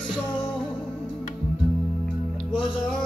It song that was our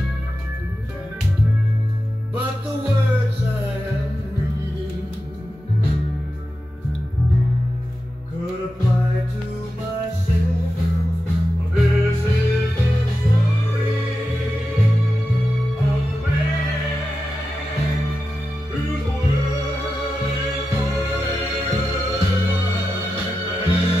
Yeah.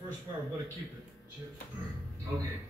first part, we're going to keep it. Chip. Okay.